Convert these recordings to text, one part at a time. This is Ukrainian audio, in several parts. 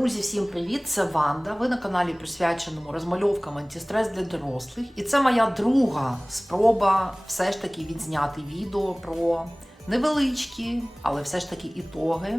Друзі, всім привіт! Це Ванда. Ви на каналі присвяченому розмальовкам антистрес для дорослих. І це моя друга спроба все ж таки відзняти відео про невеличкі, але все ж таки ітоги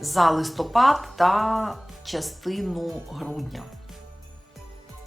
за листопад та частину грудня.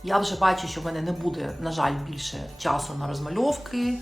Я вже бачу, що в мене не буде, на жаль, більше часу на розмальовки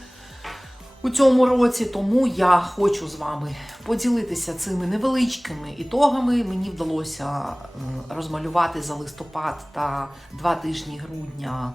у цьому році, тому я хочу з вами поділитися цими невеличкими ітогами. Мені вдалося е, розмалювати за листопад та два тижні грудня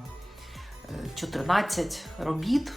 е, 14 робіт.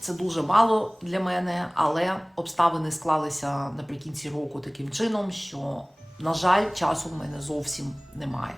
Це дуже мало для мене, але обставини склалися наприкінці року таким чином, що, на жаль, часу в мене зовсім немає.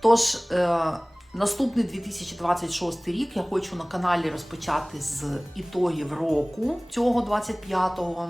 Тож, е, наступний 2026 рік я хочу на каналі розпочати з ітогів року цього 25-го.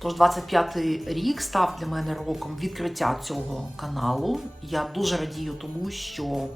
Тож 25-й рік став для мене роком відкриття цього каналу. Я дуже радію тому, що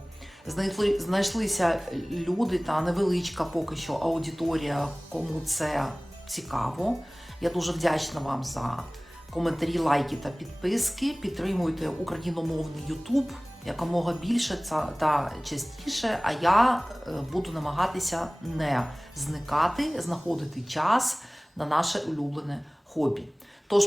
знайшли, знайшлися люди та невеличка поки що аудиторія, кому це цікаво. Я дуже вдячна вам за коментарі, лайки та підписки. Підтримуйте україномовний YouTube якомога більше та- частіше. А я е, буду намагатися не зникати, знаходити час на наше улюблене хобі. Тож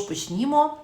почнімо.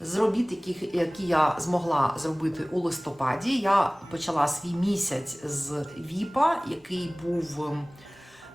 З робіт, яких, які я змогла зробити у листопаді, я почала свій місяць з Віпа, який був ем,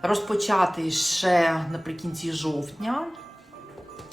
розпочатий ще наприкінці жовтня.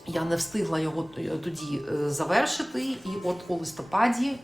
Я не встигла його тоді е, завершити, і от у листопаді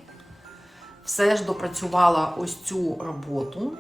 все ж допрацювала ось цю роботу.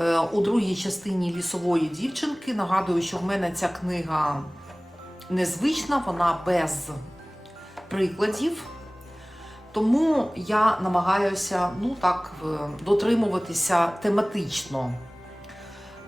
Е, У другій частині лісової дівчинки нагадую, що в мене ця книга незвична, вона без прикладів. Тому я намагаюся ну так дотримуватися тематично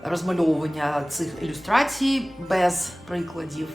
розмальовування цих ілюстрацій без прикладів.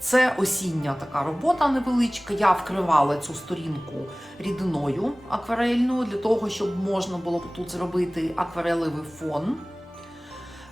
Це осіння така робота невеличка. Я вкривала цю сторінку рідиною акварельною для того, щоб можна було тут зробити акварелевий фон.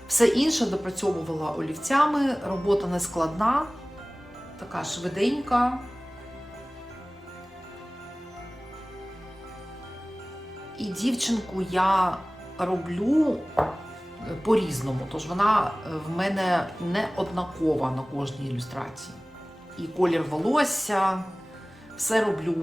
Все інше допрацьовувала олівцями. Робота не складна, така швиденька. І дівчинку я роблю по-різному. Тож вона е, в мене не однакова на кожній ілюстрації. І колір волосся, все роблю,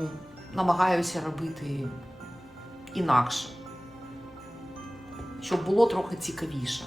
намагаюся робити інакше, щоб було трохи цікавіше.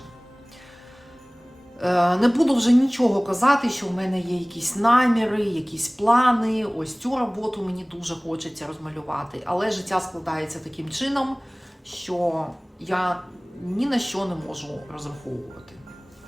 Е, Не буду вже нічого казати, що в мене є якісь наміри, якісь плани. Ось цю роботу мені дуже хочеться розмалювати. Але життя складається таким чином, що я ні на що не можу розраховувати.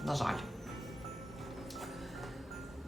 На жаль.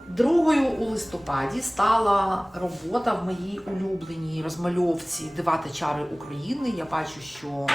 Другою у листопаді стала робота в моїй улюбленій розмальовці Дива та чари України. Я бачу, що е,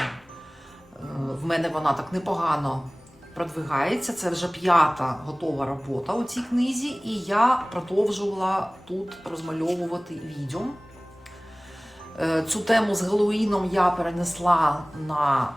в мене вона так непогано продвигається. Це вже п'ята готова робота у цій книзі, і я продовжувала тут розмальовувати відьом. Е, Цю тему з Геловіном я перенесла на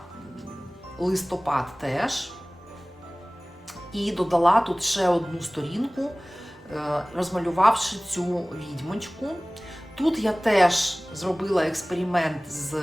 листопад теж. І додала тут ще одну сторінку, е, розмалювавши цю відьмочку. Тут я теж зробила експеримент з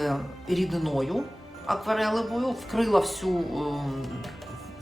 рідиною акварелевою, вкрила всю, е,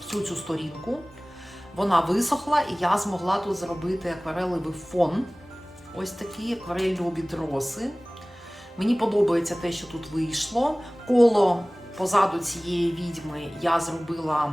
всю цю сторінку. Вона висохла, і я змогла тут зробити акварелевий фон. Ось такі акварельні обідроси. Мені подобається те, що тут вийшло. Коло позаду цієї відьми я зробила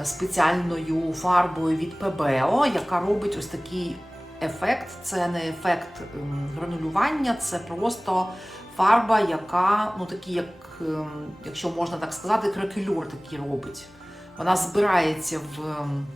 е, спеціальною фарбою від ПБО, яка робить ось такий ефект. Це не ефект ем, гранулювання, це просто фарба, яка, ну такі, як, ем, якщо можна так сказати, кракелюр такий робить. Вона збирається в ем,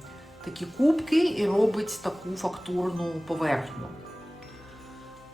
такі кубки і робить таку фактурну поверхню.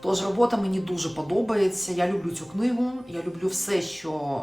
Тож робота мені дуже подобається. Я люблю цю книгу, я люблю все, що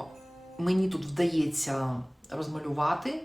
мені тут вдається розмалювати.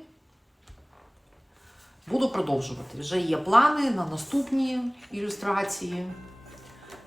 Буду продовжувати. Вже є плани на наступні ілюстрації.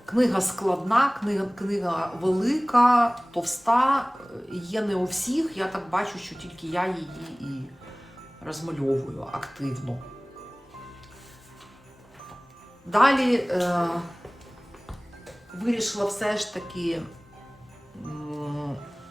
Книга складна, книга, книга велика, товста. Є не у всіх. Я так бачу, що тільки я її і розмальовую активно. Далі е, вирішила все ж таки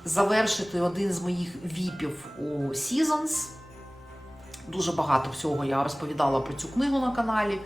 завершити один з моїх віпів у Seasons. Дуже багато всього я розповідала про цю книгу на каналі.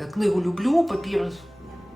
Е, Книгу люблю, папір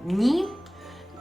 ні.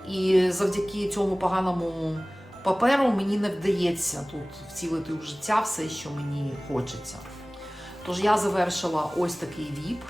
І завдяки цьому поганому паперу мені не вдається тут вцілити в життя все, що мені хочеться. Тож я завершила ось такий віп.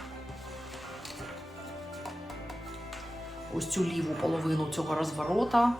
Ось цю ліву половину цього розворота.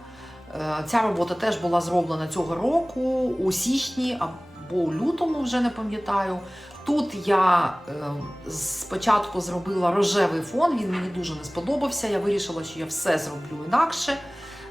Е, Ця робота теж була зроблена цього року у січні або у лютому, вже не пам'ятаю. Тут я е, спочатку зробила рожевий фон, він мені дуже не сподобався. Я вирішила, що я все зроблю інакше.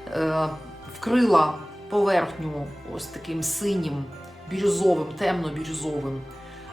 Е, Вкрила поверхню ось таким синім, бірюзовим, темно-бірюзовим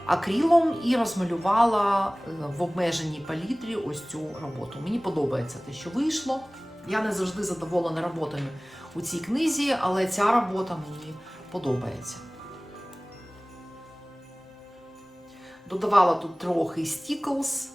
акрилом і розмалювала е, в обмеженій палітрі ось цю роботу. Мені подобається те, що вийшло. Я не завжди задоволена роботами у цій книзі, але ця робота мені подобається. Додавала тут трохи стіклс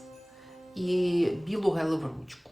і білу гелеву ручку.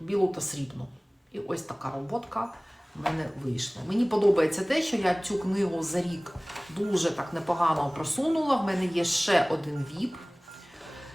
Білу та срібну. І ось така роботка в мене вийшла. Мені подобається те, що я цю книгу за рік дуже так непогано просунула. В мене є ще один віп,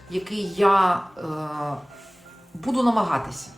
який я е, буду намагатися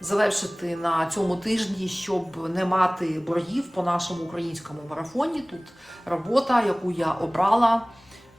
завершити на цьому тижні, щоб не мати боргів по нашому українському марафоні. Тут робота, яку я обрала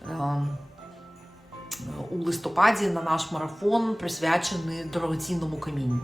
е, у листопаді на наш марафон, присвячений дорогоцінному камінню.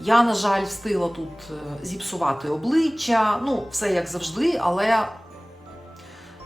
Я, на жаль, встигла тут е, зіпсувати обличчя, ну, все як завжди, але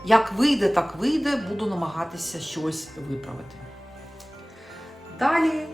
як вийде, так вийде, буду намагатися щось виправити. Далі,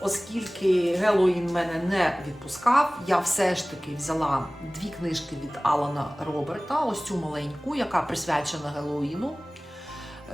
оскільки Гелоїн мене не відпускав, я все ж таки взяла дві книжки від Алана Роберта, ось цю маленьку, яка присвячена Гелоїну,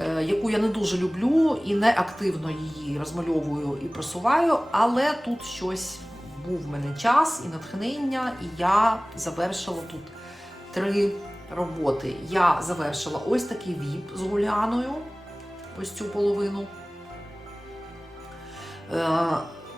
е, яку я не дуже люблю і не активно її розмальовую і просуваю, але тут щось був в мене час і натхнення, і я завершила тут три роботи. Я завершила ось такий віп з гуляною, ось цю половину.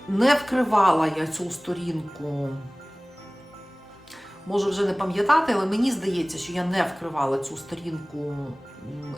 Е, Не вкривала я цю сторінку, можу вже не пам'ятати, але мені здається, що я не вкривала цю сторінку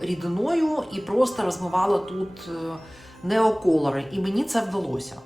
рідиною і просто розмивала тут е, неоколори. І мені це вдалося.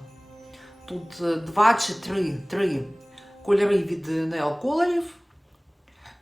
Тут е, два чи три, три кольори від неоколорів.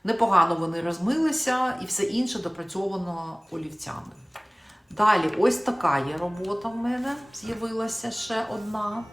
Непогано вони розмилися, і все інше допрацьовано олівцями. Далі, ось така є робота в мене. З'явилася ще одна.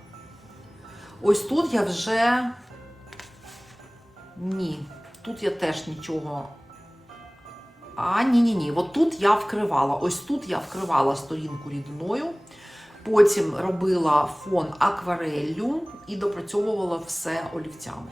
Ось тут я вже. Ні. Тут я теж нічого. А, ні-ні ні. От тут я вкривала. Ось тут я вкривала сторінку рідиною. Потім робила фон аквареллю і допрацьовувала все олівцями.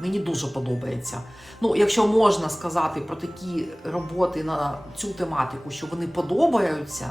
Мені дуже подобається. Ну, якщо можна сказати про такі роботи на цю тематику, що вони подобаються,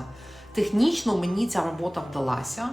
технічно мені ця робота вдалася.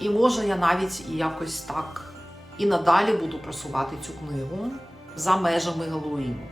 І може я навіть і якось так і надалі буду просувати цю книгу за межами Галуїну.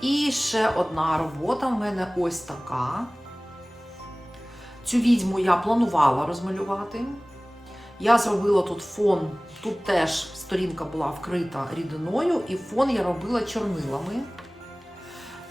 І ще одна робота в мене ось така. Цю відьму я планувала розмалювати. Я зробила тут фон, тут теж сторінка була вкрита рідиною, і фон я робила чорнилами,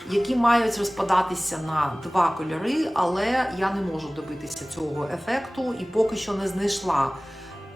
які мають розпадатися на два кольори, але я не можу добитися цього ефекту і поки що не знайшла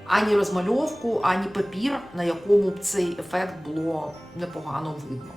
ані розмальовку, ані папір, на якому б цей ефект було непогано видно.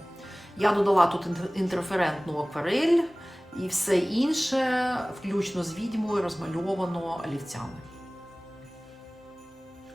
Я додала тут інтер- інтерферентну акварель і все інше, включно з відьмою, розмальовано олівцями.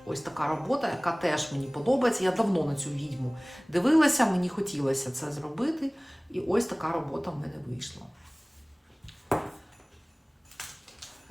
Ось така робота, яка теж мені подобається. Я давно на цю відьму дивилася, мені хотілося це зробити. І ось така робота в мене вийшла.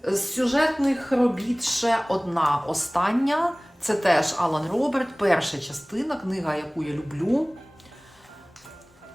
З сюжетних робіт ще одна остання. Це теж Алан Роберт, перша частина, книга, яку я люблю.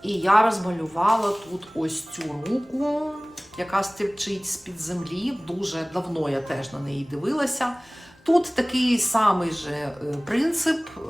І я розмалювала тут ось цю руку, яка стирчить з-під землі. Дуже давно я теж на неї дивилася. Тут такий самий же е, принцип. Е,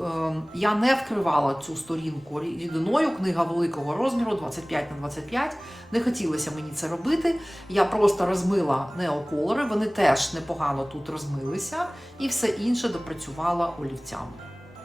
Я не вкривала цю сторінку рідиною, книга великого розміру 25 на 25. Не хотілося мені це робити. Я просто розмила неоколори, вони теж непогано тут розмилися, і все інше допрацювала олівцями.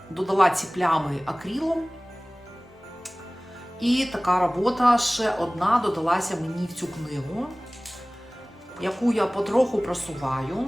Додала ці плями акрилом. І така робота ще одна додалася мені в цю книгу, яку я потроху просуваю.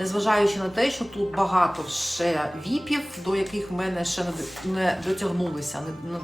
Незважаючи на те, що тут багато ще віпів, до яких в мене ще не дотягнулися,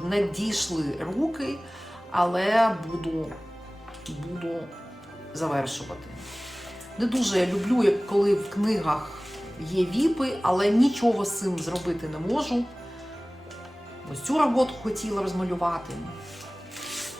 не, дійшли руки, але буду, буду завершувати. Не дуже я люблю, коли в книгах є віпи, але нічого з цим зробити не можу. Ось цю роботу хотіла розмалювати.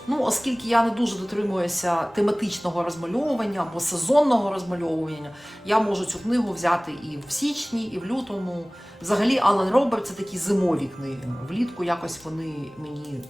Ну, оскільки я не дуже дотримуюся тематичного розмальовування або сезонного розмальовування, я можу цю книгу взяти і в січні, і в лютому. Взагалі, Алан Роберт це такі зимові книги. Влітку якось вони мені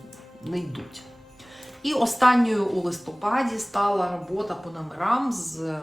не йдуть. І останньою у листопаді стала робота по номерам з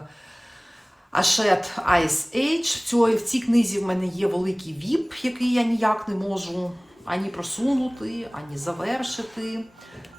Ашет Ice Age. В цій, книзі в мене є великий віп, який я ніяк не можу ані просунути, ані завершити.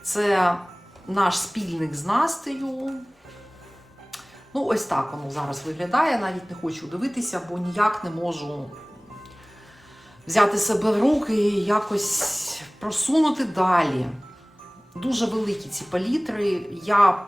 Це наш спільник з Настею. Ну, ось так воно зараз виглядає. Навіть не хочу дивитися, бо ніяк не можу взяти себе в руки і якось просунути далі. Дуже великі ці палітри. Я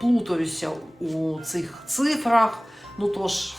плутаюся у цих цифрах. Ну тож,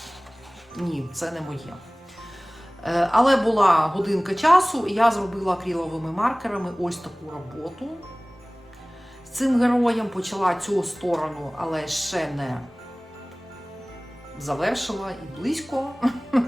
ні, це не моє. Е, Але була годинка часу, і я зробила акриловими маркерами ось таку роботу. З цим героєм почала цю сторону, але ще не завершила і близько.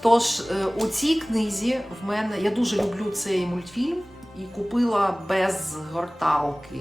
Тож, е, у цій книзі в мене я дуже люблю цей мультфільм і купила без горталки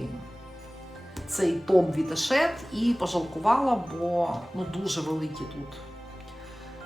цей том від Ашет і пожалкувала, бо ну, дуже великі тут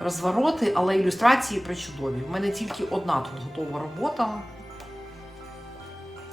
розвороти, але ілюстрації причудові. В мене тільки одна тут готова робота.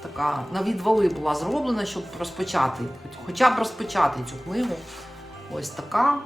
Така на відвали була зроблена, щоб розпочати, хоча б розпочати цю книгу. Ось така.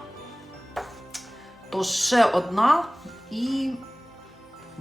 Тож ще одна, і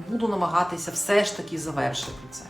буду намагатися все ж таки завершити це.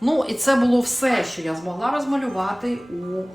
Ну, і це було все, що я змогла розмалювати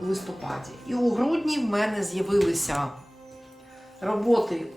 у листопаді. І у грудні в мене з'явилися роботи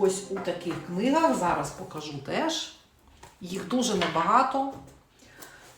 ось у таких книгах. Зараз покажу теж. Їх дуже небагато,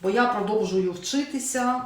бо я продовжую вчитися,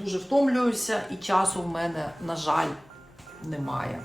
дуже втомлююся, і часу в мене, на жаль, немає.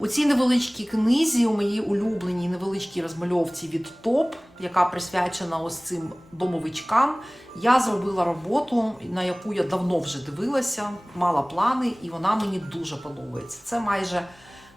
У цій невеличкій книзі, у моїй улюбленій невеличкій розмальовці від ТОП, яка присвячена ось цим домовичкам, я зробила роботу, на яку я давно вже дивилася, мала плани, і вона мені дуже подобається. Це майже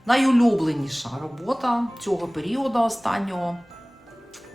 найулюбленіша робота цього періоду останнього.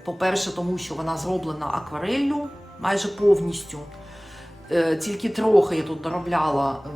По-перше, тому що вона зроблена аквареллю майже повністю. Е, Тільки трохи я тут доробляла е,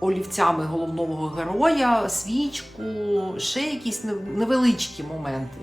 олівцями головного героя, свічку, ще якісь невеличкі моменти.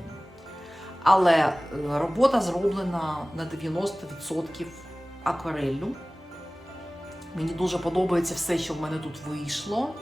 Але е, робота зроблена на 90% аквареллю. Мені дуже подобається все, що в мене тут вийшло.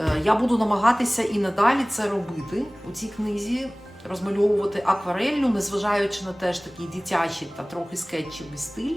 Е, Я буду намагатися і надалі це робити у цій книзі, розмальовувати аквареллю, незважаючи на теж такий дитячий та трохи скетчевий стиль.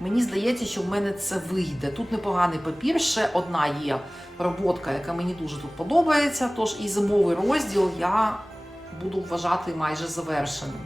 Мені здається, що в мене це вийде. Тут непоганий папір, ще одна є роботка, яка мені дуже тут подобається. Тож і зимовий розділ я буду вважати майже завершеним.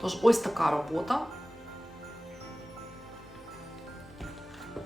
Тож ось така робота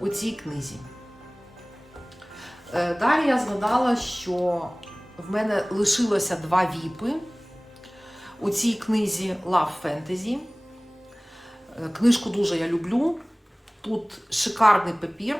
у цій книзі. Е, Далі я згадала, що в мене лишилося два віпи у цій книзі Love Fantasy. Е, Книжку дуже я люблю. Тут шикарний папір,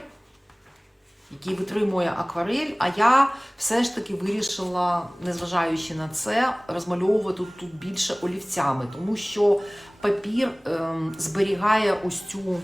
який витримує акварель, а я все ж таки вирішила, незважаючи на це, розмальовувати тут більше олівцями, тому що папір ем, зберігає ось цю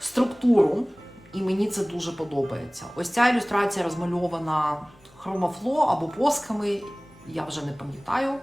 структуру, і мені це дуже подобається. Ось ця ілюстрація розмальована хромофло або посками, я вже не пам'ятаю,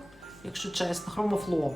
якщо чесно, хромофло.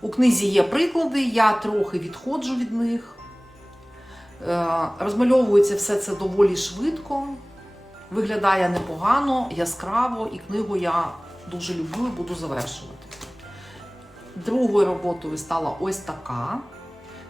У книзі є приклади, я трохи відходжу від них. Е, Розмальовується все це доволі швидко, виглядає непогано, яскраво, і книгу я дуже люблю і буду завершувати. Другою роботою стала ось така.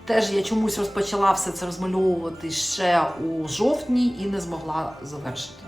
Теж я чомусь розпочала все це розмальовувати ще у жовтні і не змогла завершити.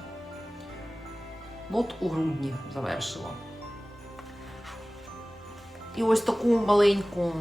От у грудні завершила. І ось таку маленьку,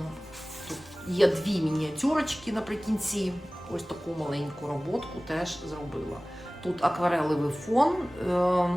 тут є дві мініатюрочки наприкінці. Ось таку маленьку роботку теж зробила. Тут акварелевий фон, е,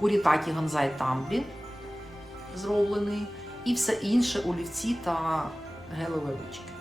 курітакі ганзай тамбі зроблений, і все інше олівці та гелеві ручки.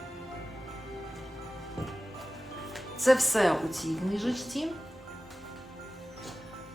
Це все у цій книжечці.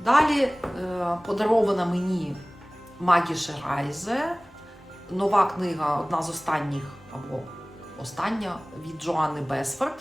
Далі е, подарована мені Магіше Райзе. Нова книга, одна з останніх, або остання від Джоанни Бесфорд,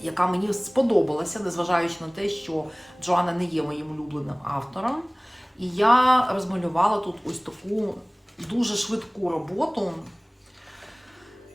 яка мені сподобалася, незважаючи на те, що Джоанна не є моїм улюбленим автором. І я розмалювала тут ось таку дуже швидку роботу,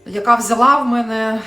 яка взяла в мене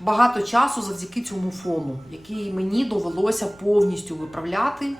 багато часу завдяки цьому фону, який мені довелося повністю виправляти.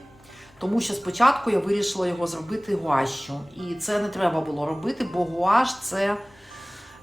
Тому що спочатку я вирішила його зробити гуашю. І це не треба було робити, бо гуаш це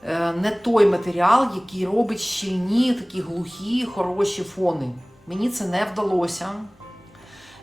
е, не той матеріал, який робить щільні, такі глухі, хороші фони. Мені це не вдалося.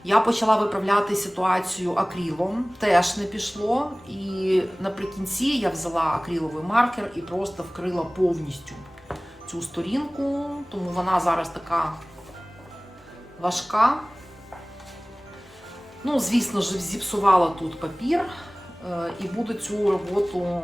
Я почала виправляти ситуацію акрилом, теж не пішло. І наприкінці я взяла акриловий маркер і просто вкрила повністю цю сторінку, тому вона зараз така важка. Ну, звісно ж, зіпсувала тут папір е, і буду цю роботу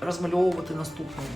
розмальовувати наступною.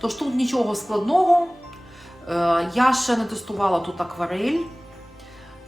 Тож тут нічого складного. Е, Я ще не тестувала тут акварель,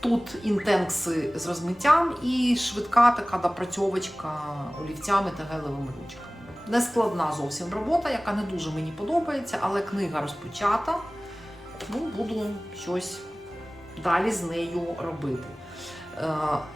тут інтенкси з розмиттям і швидка така допрацьовочка олівцями та гелевими ручками. Не складна зовсім робота, яка не дуже мені подобається, але книга розпочата. Ну, буду щось далі з нею робити. Е,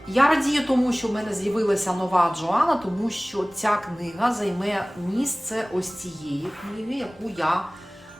Я радію тому, що в мене з'явилася нова Джоанна, тому що ця книга займе місце ось цієї книги, яку я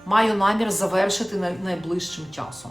маю намір завершити найближчим часом.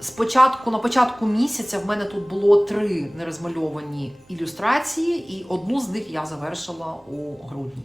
Спочатку, на початку місяця в мене тут було три нерозмальовані ілюстрації, і одну з них я завершила у грудні.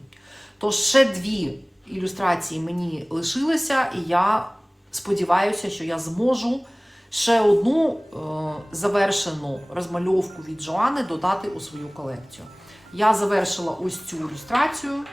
Тож ще дві ілюстрації мені лишилися, і я сподіваюся, що я зможу ще одну е, завершену розмальовку від Жоани додати у свою колекцію. Я завершила ось цю ілюстрацію,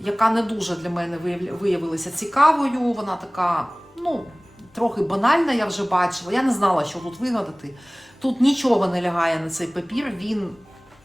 яка не дуже для мене виявилася цікавою. Вона така, ну, трохи банальна, я вже бачила. Я не знала, що тут вигадати. Тут нічого не лягає на цей папір. Він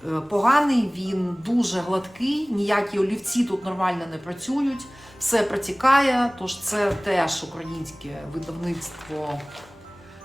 е, поганий, він дуже гладкий, ніякі олівці тут нормально не працюють, все протікає. Тож це теж українське видавництво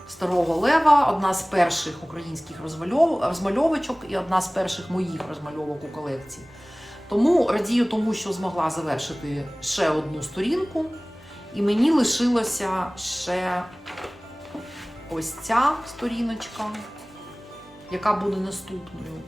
Старого Лева, одна з перших українських розмальов- розмальовочок і одна з перших моїх розмальовок у колекції. Тому радію тому, що змогла завершити ще одну сторінку, і мені лишилося ще ось ця сторіночка, яка буде наступною.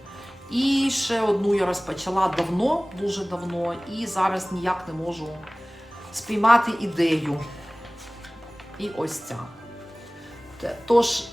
І ще одну я розпочала давно, дуже давно, і зараз ніяк не можу спіймати ідею. І ось ця. Тож,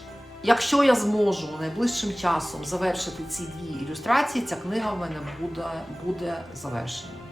якщо я зможу найближчим часом завершити ці дві ілюстрації, ця книга в мене буде, буде завершена.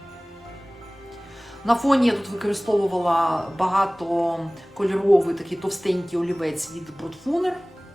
На фоні я тут використовувала багато кольоровий такий товстенький олівець від Brutfuner.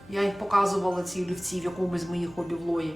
Я їх показувала, ці олівці в якомусь з моїх хобі-влогів.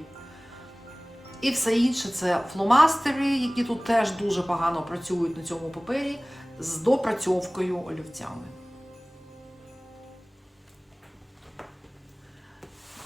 І все інше це фломастери, які тут теж дуже погано працюють на цьому папері з допрацьовкою олівцями.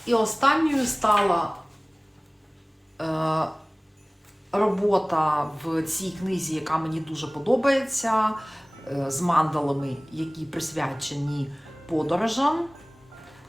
І останньою стала е, робота в цій книзі, яка мені дуже подобається, е, з мандалами, які присвячені подорожам.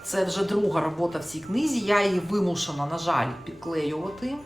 Це вже друга робота в цій книзі. Я її вимушена, на жаль, підклеювати.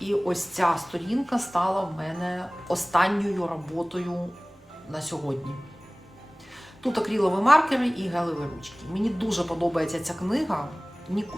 І ось ця сторінка стала в мене останньою роботою на сьогодні. Тут акрилові маркери і гелеві ручки. Мені дуже подобається ця книга.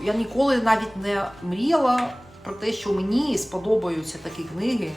Я ніколи навіть не мріяла про те, що мені сподобаються такі книги.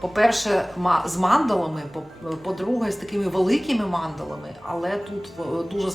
По-перше, з мандалами, по- по-друге, з такими великими мандалами, але тут дуже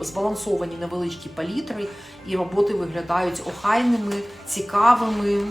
збалансовані невеличкі палітри, і роботи виглядають охайними, цікавими.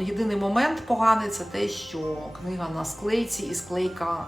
Єдиний момент поганий це те, що книга на склейці і склейка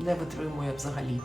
не витримує взагалі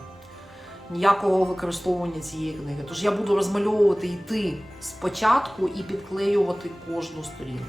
ніякого використовування цієї книги. Тож я буду розмальовувати йти спочатку і підклеювати кожну сторінку.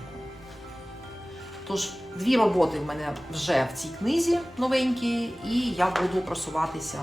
Тож, дві роботи в мене вже в цій книзі новенькі, і я буду просуватися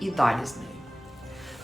і далі з нею.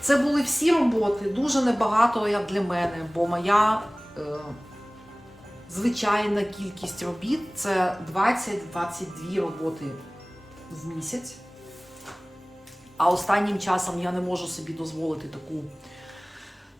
Це були всі роботи, дуже небагато як для мене, бо моя е, звичайна кількість робіт це 20-22 роботи в місяць. А останнім часом я не можу собі дозволити таку,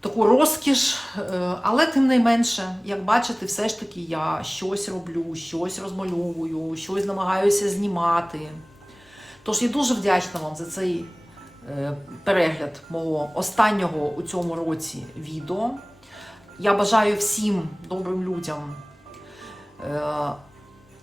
таку розкіш. Е, Але тим не менше, як бачите, все ж таки я щось роблю, щось розмальовую, щось намагаюся знімати. Тож я дуже вдячна вам за цей е, перегляд мого останнього у цьому році відео. Я бажаю всім добрим людям е,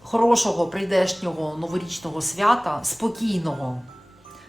хорошого прийдешнього новорічного свята, спокійного.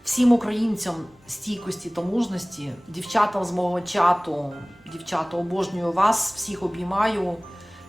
Всім українцям стійкості та мужності, дівчатам з мого чату, дівчата, обожнюю вас, всіх обіймаю.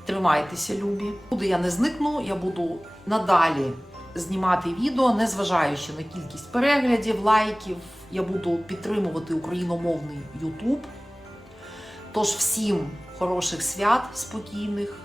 Тримайтеся, любі. Куди я не зникну, я буду надалі знімати відео, незважаючи на кількість переглядів, лайків. Я буду підтримувати україномовний YouTube. Тож всім хороших свят, спокійних,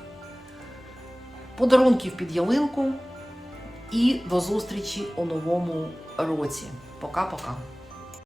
подарунків під ялинку і до зустрічі у новому році. Пока-пока.